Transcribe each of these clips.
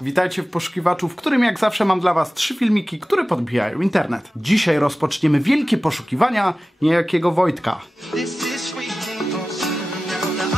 Witajcie w poszukiwaczu, w którym jak zawsze mam dla Was trzy filmiki, które podbijają internet. Dzisiaj rozpoczniemy wielkie poszukiwania niejakiego Wojtka.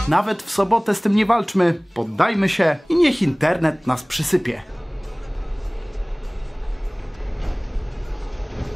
Nawet w sobotę z tym nie walczmy, poddajmy się i niech internet nas przysypie.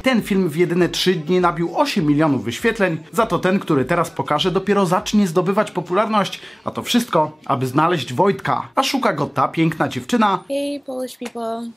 Ten film w jedyne 3 dni nabił 8 milionów wyświetleń, za to ten, który teraz pokażę, dopiero zacznie zdobywać popularność, a to wszystko, aby znaleźć Wojtka, a szuka go ta piękna dziewczyna. Hey, Polish people.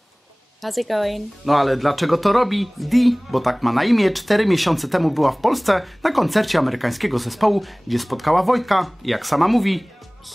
How's it going? No ale dlaczego to robi? Dee, bo tak ma na imię, 4 miesiące temu była w Polsce na koncercie amerykańskiego zespołu, gdzie spotkała Wojtka jak sama mówi,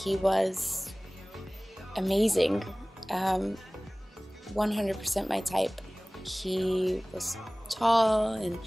He was amazing. Um, 100% my type. He was tall and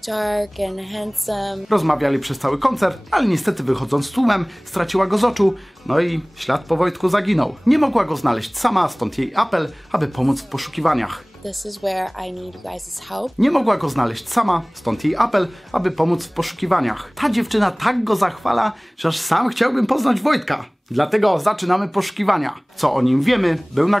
dark and handsome. Rozmawiali przez cały koncert, ale niestety wychodząc z tłumem straciła go z oczu, no i ślad po Wojtku zaginął. Nie mogła go znaleźć sama, stąd jej apel, aby pomóc w poszukiwaniach. This is where I need you guys' help. Nie mogła go znaleźć sama, stąd jej apel, aby pomóc w poszukiwaniach. Ta dziewczyna tak go zachwala, że aż sam chciałbym poznać Wojtka. Dlatego zaczynamy poszukiwania. Co o nim wiemy? Był na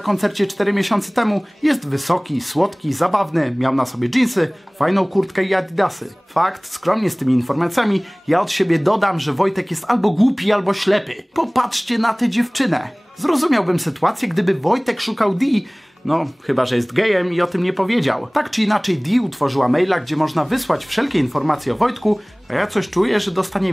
koncercie 4 miesiące temu, jest wysoki, słodki, zabawny, miał na sobie dżinsy, fajną kurtkę i adidasy. Fakt, skromnie z tymi informacjami, ja od siebie dodam, że Wojtek jest albo głupi, albo ślepy. Popatrzcie na tę dziewczynę. Zrozumiałbym sytuację, gdyby Wojtek szukał Dee, no, chyba, że jest gejem i o tym nie powiedział. Tak czy inaczej, Dee utworzyła maila, gdzie można wysłać wszelkie informacje o Wojtku, a ja coś czuję, że dostanie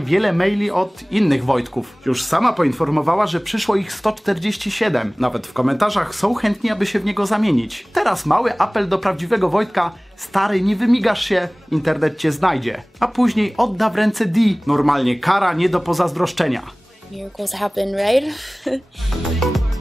wiele maili od innych Wojtków. Już sama poinformowała, że przyszło ich 147. Nawet w komentarzach są chętni, aby się w niego zamienić. Teraz mały apel do prawdziwego Wojtka. Stary, nie wymigasz się, internet cię znajdzie. A później odda w ręce Dee. Normalnie kara nie do pozazdroszczenia. Miracles happen, right?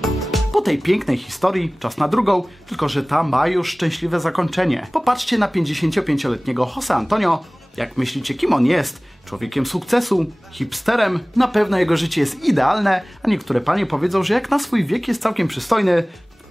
Po tej pięknej historii czas na drugą, tylko że ta ma już szczęśliwe zakończenie. Popatrzcie na 55-letniego Jose Antonio. Jak myślicie, kim on jest? Człowiekiem sukcesu? Hipsterem? Na pewno jego życie jest idealne, a niektóre panie powiedzą, że jak na swój wiek jest całkiem przystojny.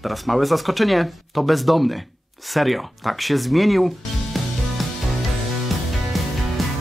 Teraz małe zaskoczenie, to bezdomny. Serio, tak się zmienił.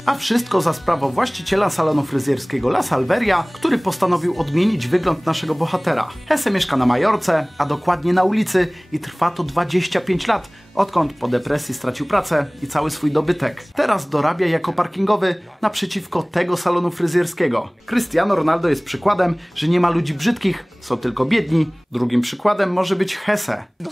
A wszystko za sprawą właściciela salonu fryzjerskiego La Salveria, który postanowił odmienić wygląd naszego bohatera. Hesse mieszka na Majorce, a dokładnie na ulicy i trwa to 25 lat, odkąd po depresji stracił pracę i cały swój dobytek. Teraz dorabia jako parkingowy naprzeciwko tego salonu fryzjerskiego. Cristiano Ronaldo jest przykładem, że nie ma ludzi brzydkich, są tylko biedni. Drugim przykładem może być Hesse. No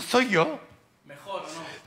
soy yo.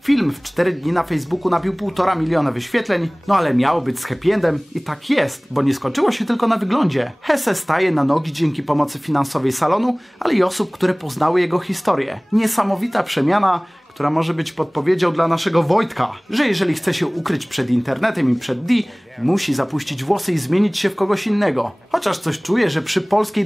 Film w 4 dni na Facebooku nabił 1,5 miliona wyświetleń, no ale miało być z happy endem i tak jest, bo nie skończyło się tylko na wyglądzie. Hesse staje na nogi dzięki pomocy finansowej salonu, ale i osób, które poznały jego historię. Niesamowita przemiana, która może być podpowiedzią dla naszego Wojtka, że jeżeli chce się ukryć przed internetem i przed D, musi zapuścić włosy i zmienić się w kogoś innego. Chociaż coś czuję, że przy polskiej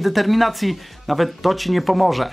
determinacji nawet to ci nie pomoże.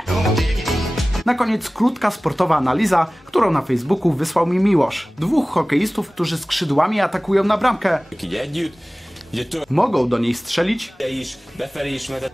Na koniec krótka sportowa analiza, którą na Facebooku wysłał mi Miłosz. Dwóch hokeistów, którzy skrzydłami atakują na bramkę. Mogą do niej strzelić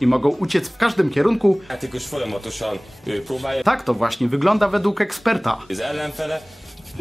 i mogą uciec w każdym kierunku. Tak to właśnie wygląda według eksperta.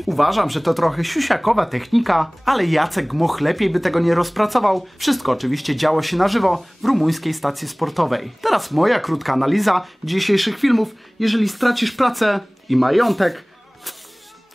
Uważam, że to trochę siusiakowa technika, ale Jacek Gmoch lepiej by tego nie rozpracował. Wszystko oczywiście działo się na żywo w rumuńskiej stacji sportowej. Teraz moja krótka analiza dzisiejszych filmów. Jeżeli stracisz pracę i majątek,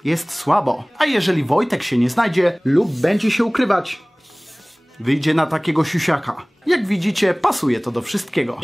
jest słabo. A jeżeli Wojtek się nie znajdzie lub będzie się ukrywać, wyjdzie na takiego siusiaka. Jak widzicie, pasuje to do wszystkiego.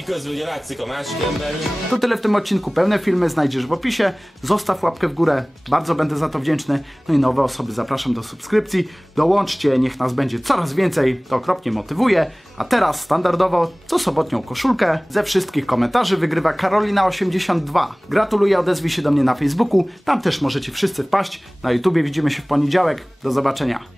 To tyle w tym odcinku. Pełne filmy znajdziesz w opisie. Zostaw łapkę w górę. Bardzo będę za to wdzięczny. No i nowe osoby zapraszam do subskrypcji. Dołączcie, niech nas będzie coraz więcej. To okropnie motywuje. A teraz standardowo co sobotnią koszulkę. Ze wszystkich komentarzy wygrywa Karolina82. Gratuluję, odezwij się do mnie na Facebooku. Tam też możecie wszyscy wpaść. Na YouTubie widzimy się w poniedziałek. Do zobaczenia.